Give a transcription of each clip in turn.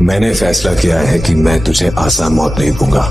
मैंने फैसला किया है कि मैं तुझे आसान मौत नहीं दूँगा।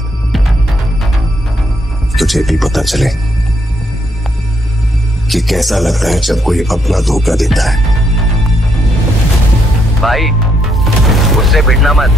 तुझे भी पता चले कि कैसा लगता है जब कोई अपना धोखा देता है। भाई उससे भिड़ना मत।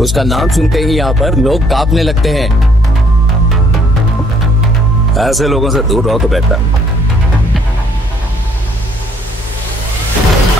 उसका नाम सुनते ही यहाँ पर लोग कांपने लगते हैं। ऐसे लोगों से दूर रहो तो बेहतर।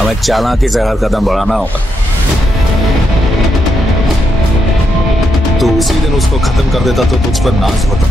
हमें चालाकी से हर कदम बढ़ाना होगा। तो उसी दिन उसको खत्म कर देता तो तुझ पर नाज होता।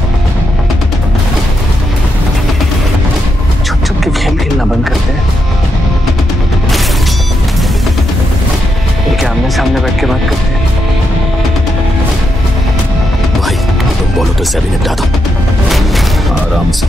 छुप छुप के खेल खेलना बंद करते हैं। क्या आमने सामने बैठ के बात करते हैं। भाई तुम बोलो तो सभी निपटा दो। आराम से।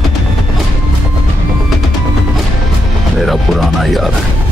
मेरा पुराना याद है।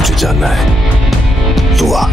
मुझे जानना है। तू आ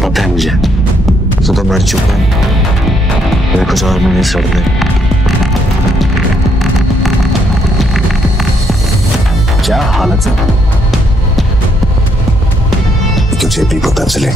पता है मुझे। तो तो मर चुका हूँ। मेरे कुछ और महीने सड़ने। क्या हालत है? तुझे भी पता चले?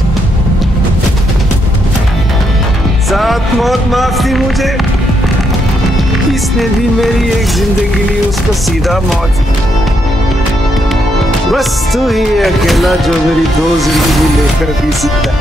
साथ मौत माफ़ थी मुझे। इसने भी मेरी एक ज़िंदगी ली उसको सीधा मौत बस तू ही अकेला जो मेरी दो ज़िंदगी लेकर भी सकता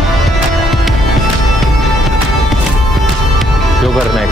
जो करना का